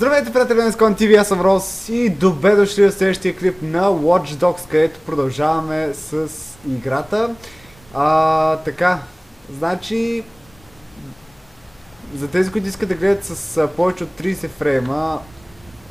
Здравейте, приятели на Скон TV, аз съм Рос и добре дошли в следващия клип на Watch Dogs, където продължаваме с играта. А, така, значи, за тези, които искат да гледат с повече от 30 фрейма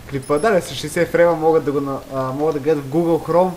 клипа, да, с 60 фрейма могат да, го, а, могат да гледат в Google Chrome.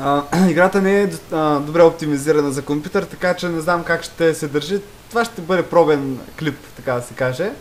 А, играта не е а, добре оптимизирана за компютър, така че не знам как ще се държи. Това ще бъде пробен клип, така да се каже.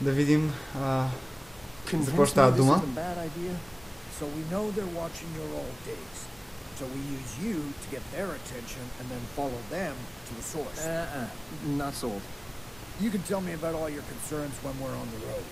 Да видим. А, За какво Convince става me this дума? is a bad idea? So we know they're watching your old days. So we use you to get their attention and then follow them to the source. Uh-uh. Not sold. You can tell me about all your concerns when we're on the road.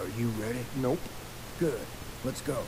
Are you ready? Nope. Good. Let's go.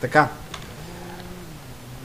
така.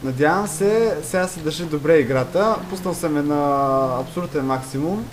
Надявам се, сега се държи добре играта. Пуснал съм я на абсолютен максимум.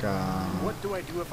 Така.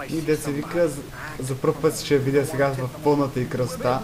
И де се вика, за, за първ път ще я видя сега в пълната и for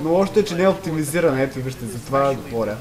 Но още е, че не е оптимизирана, ето вижте, за това говоря.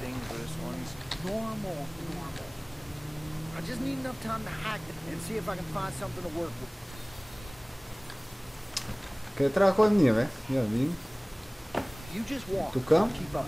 Къде трябва да ходим ние, бе? Я да видим. You just walk. Тука. Keep up.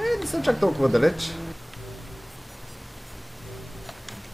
Е, не съм чак толкова далеч.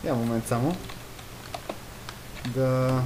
Я момент само. Да...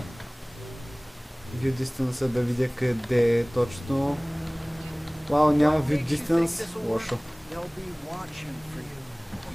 View distance да видя къде е точно. Вау, няма view distance. Лошо. They'll be watching for you.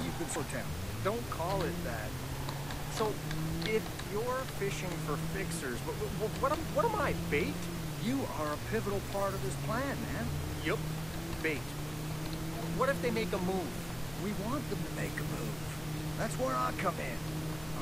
You can sort down. Don't call it that. So, if you're fishing for fixers, what, what, what, am, what am I, bait? You are a pivotal part of this plan, man. Yup, bait. What if they make a move? We want them to make a move. That's where I come in.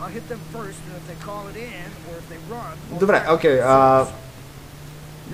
I'll hit them first, and if they call it in, or if they run... Добре, окей. them. а,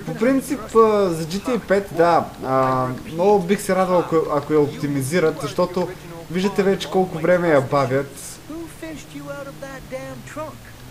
По принцип, за GTA 5, да, а, много бих се радвал, ако, ако я оптимизират, защото виждате вече колко време я бавят.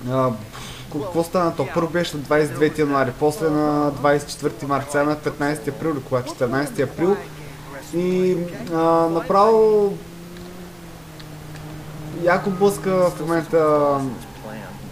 А, какво стана то? Първо беше на 29 януари, после на 24 марта, сега на 15 април или кога? 14 април. И а, направо яко блъска в момента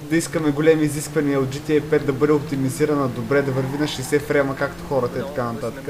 да искаме големи изисквания от GTA 5 да бъде оптимизирана добре, да върви на 60 фрема, както хората и така нататък.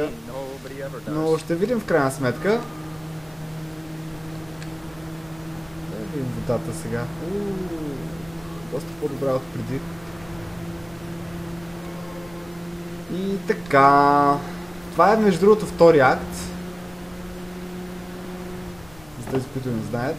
Но ще видим в крайна сметка. Да видим водата сега. Уу, доста по-добра от преди. И така. Това е между другото втори акт. За тези, които не знаят.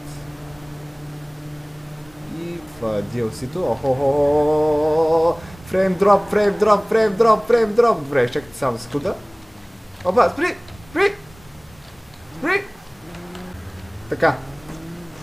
И това е DLC-то. Охо! Фрейм дроп, фрейм дроп, фрейм дроп, фрейм дроп. Добре, чакайте само секунда. Опа, спри! Спри! Спри! Така.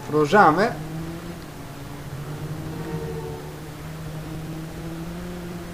Продължаваме.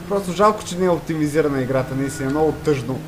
Просто жалко, че не е оптимизирана играта, наистина е много тъжно.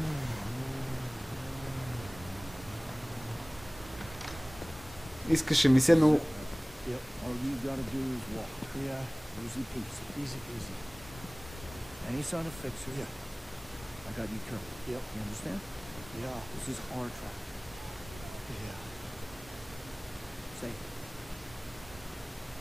Искаше ми се, но. Yeah. This is our track.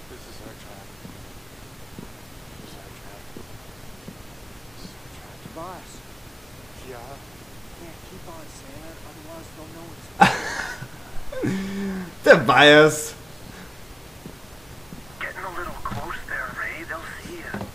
This is our trap. This is Tobias. Yeah. Yeah, keep on saying it, otherwise they'll know it's Те баяс! Getting a little close there, Ray. They'll see you.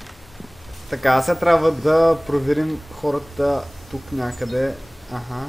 Така, сега трябва да проверим хората тук някъде. Ага.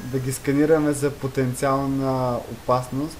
Да ги сканираме за потенциална опасност.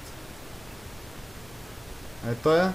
Ето я.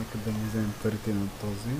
Нека да му вземем парите на този.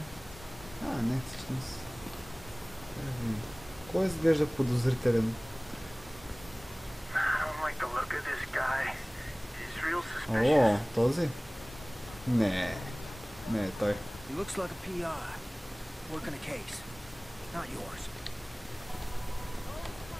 А, не, всъщност. Да видим. Кой изглежда подозрителен? I don't like the look of this guy. He's real suspicious. О, този? Не, не е той. He looks like a PI. Working a case. Not yours.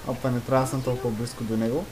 Опа, не трябва да съм толкова близко до него.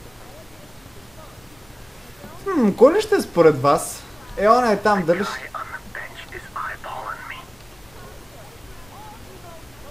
Хм, кой ли ще е според вас? Е, он е там, дали ще... Guy on the bench is eyeballing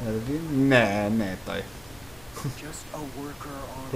Я да видим. Не, не е той. His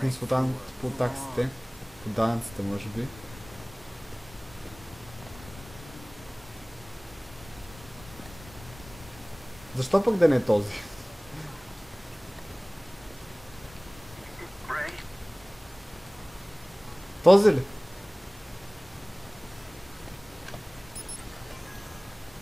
Консултант, по таксите. По данъците, може би. Защо пък да не е този? Този ли?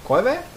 Кой бе?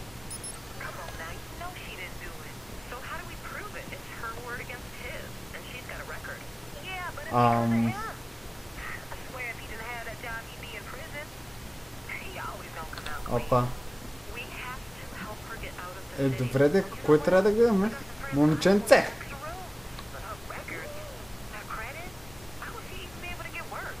Able to get work?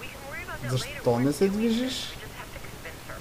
We can worry about that later. Защо when не we're се doing it. движиш? We just have to convince her.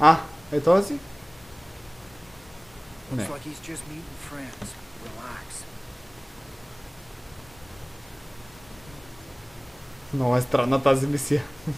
А, е този? Looks like he's just meeting friends. Relax. Много е странна тази мисия. Uh,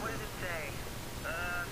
what did it say? Uh,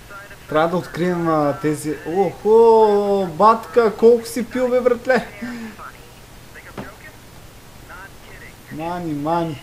side of Трябва да открием а, тези... Охо, батка, колко си пил бе, братле? funny. Think I'm joking? Not kidding. Мани, мани.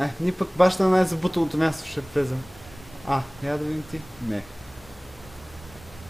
Е, ние пък баш на най-забуталото място ще влезем. А, я да видим ти. Не.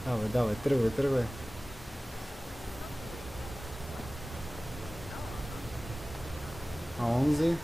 Давай, давай, тръгвай, тръгвай. А онзи?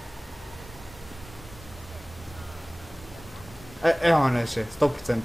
Е, е, о, не ще, 100%.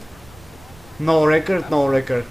No record, no record.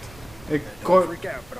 Е, кой? freak out, but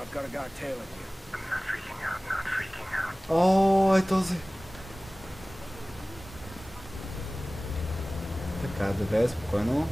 cada vez cuando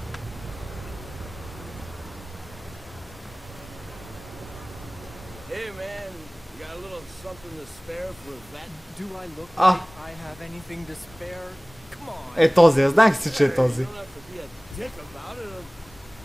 Hey man, you got a little something to spare for that? Do I look ah. like I have anything to spare? Come on. E tozi, ja znam se tiče tozi.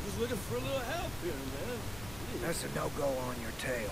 Just looking for a little help here, man. That's a no-go on your tail.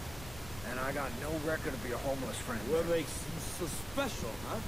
And I got no record of your homeless friend. What makes you so special, huh?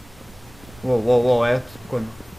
Whoa, whoa, whoa, eh? eto, spokojno.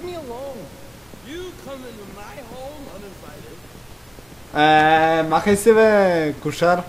Leave me alone. You come into my home uninvited. Е, махай се бе, кошар.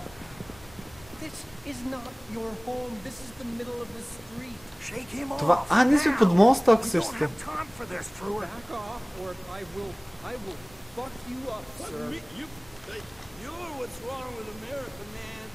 This is not your home. This is the middle of the street. Shake him Това... off. А, ние сме под моста, ако We се don't ще. have time for this, Frewer. Back off, or I will, I will fuck you up, What sir. me, you, hey, you're what's wrong with America, man.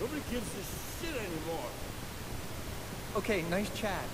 Nobody gives a shit anymore. Okay, nice chat.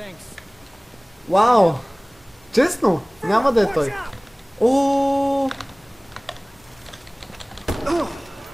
Thanks. Вау! Честно, няма да е той. О!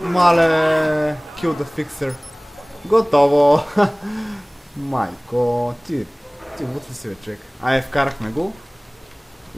Мале, kill the fixer. Готово. Майко, ти, ти лут ли си бе, човек? Ай, вкарахме го.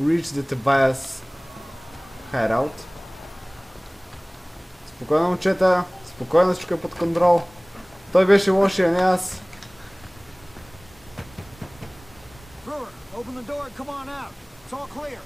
Reach the Tobias hideout. Спокойно, момчета. Спокойно, всичко е под контрол. Той беше лошия, не аз. Come on out. It's all clear.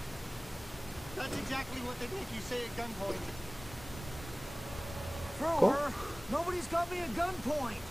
That's exactly what they make you say at gunpoint. Brewer, nobody's got me at gunpoint.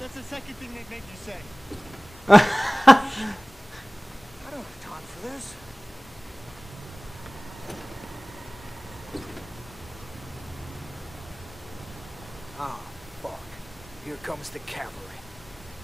That's the second thing they make you say. I don't have time for this. Ah, fuck. Here comes the cavalry.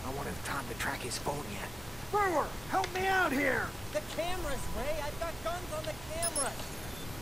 I won't have time to track his phone yet. Brewer, help me out here! The cameras, Ray. I've got guns on the cameras.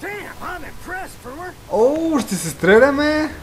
Damn, I'm impressed, Brewer. О, ще се стреляме!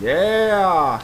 Yeah!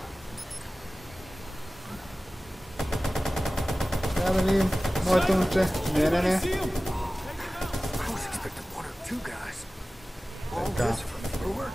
Трябва да видим моето момче. Не, не, не. I was expecting one or two guys. All Така. this from Brewer?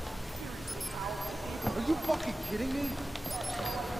Are you fucking kidding me?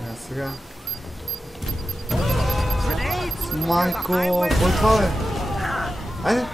Я сега. Майко, кой това е? Айде!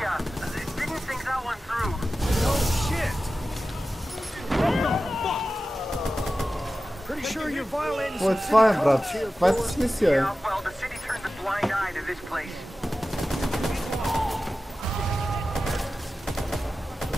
Кой е това е, брат? Това е си мисия, е.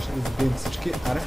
Ще ги избием всички, аре.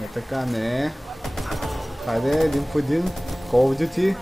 Не така, не. Е. Hadi din pudin. Call of Duty.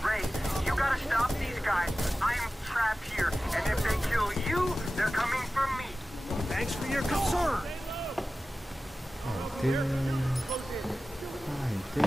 Ray, you gotta stop these guys. I'm trapped here, and if they kill you, they're coming for me. Thanks for your concern. Hadi. Hadi. Hadi.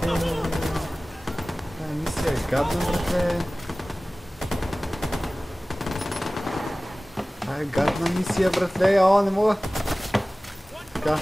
Hadi. Hadi. Hadi. Това е гадна мисия, братле. О, не мога. Така.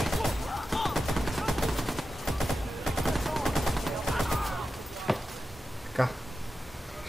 Така.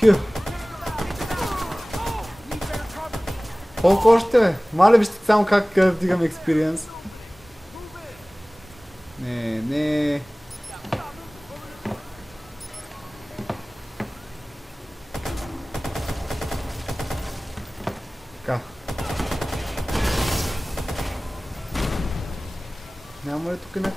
Хю. Колко още, бе? Маля вижте само как вдигам експириенс.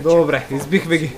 Добре, избихме ги.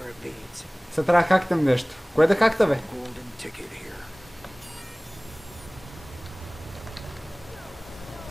Сега трябва да хакнем нещо. Кое да хакта, бе?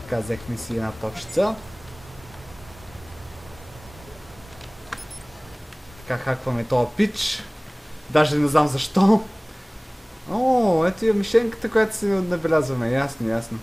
Така, взехме си една точица. Така хакваме този пич. Даже не знам защо. О, ето и мишенката, която си набелязваме. Ясно, ясно.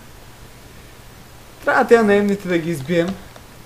Трябва тези наемните да ги избием.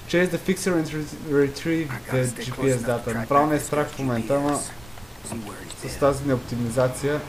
Chase the fixer and re- retrieve the GPS data. Направо ме е страх в момента, ама с тази неоптимизация.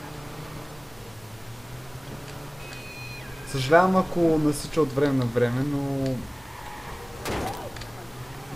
Съжалявам ако насича от време на време, но...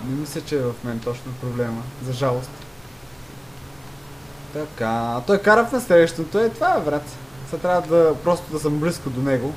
Не мисля, че е в мен точно проблема. За жалост. Така, той кара в насрещното е това е, брат. Сега трябва да просто да съм близко до него.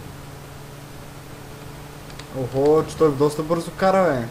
Охо, че той доста бързо кара, бе.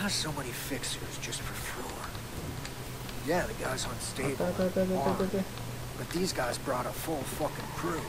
Why so many fixers just for floor? Yeah, the guy's та, та, та. But these guys brought a full fucking crew.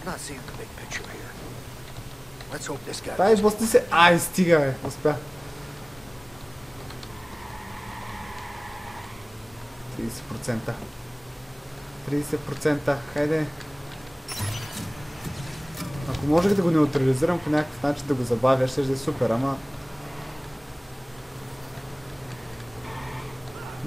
I'm not seeing the big picture here. Let's hope this guy. Тай, бости се. Ай, стига, бе. Успя. 30%. 30%. Хайде. Ако можех да го неутрализирам по някакъв начин да го забавя, ще да е супер, ама...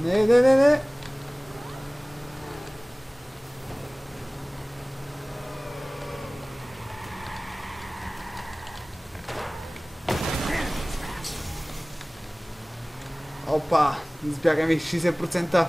Не, не, не, не! Опа! Избягаме 60%!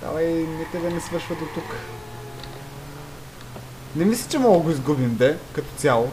Давай, нека да не свършва до тук. Не мисля, че мога да го изгубим, де, като цяло.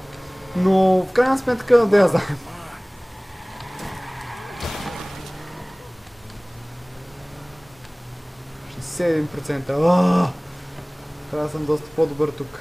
Но в крайна сметка да я знаем. 97%. О! Трябва да съм доста по-добър тук.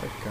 Така.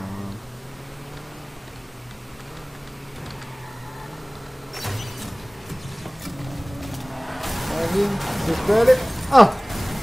Али, заспели? А!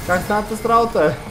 Как станата с работа? Е?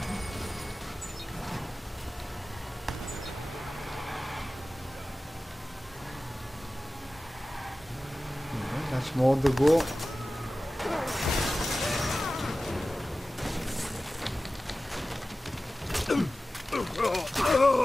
Мога да го...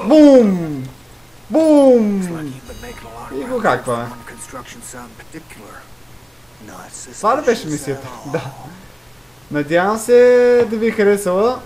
Бум! Бум! И го хакваме. Това ли беше мисията? Да. Надявам се да ви е харесала.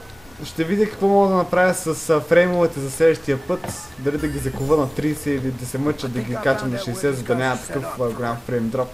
Ще видя какво мога да направя с фреймовете за следващия път. Дали да ги закува на 30 или да се мъча да ги качам на 60, за да няма такъв голям фрейм дроп.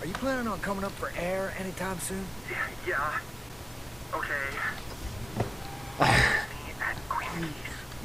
Are you planning on coming up for air anytime soon? Yeah. Okay.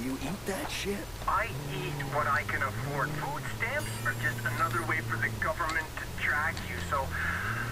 You eat that shit? I eat what I can afford. Food stamps are just another way for the government to track you, so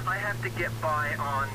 I have to get by on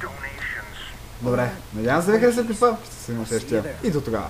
donations. Добре, надявам се да хареса клипа. Ще се следващия. И до тогава.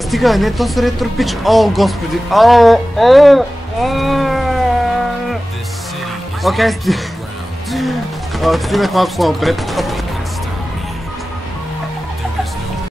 Стига, не, то са ретро пич. О, господи. О, о, о. Окей. О, стигнах малко по-напред.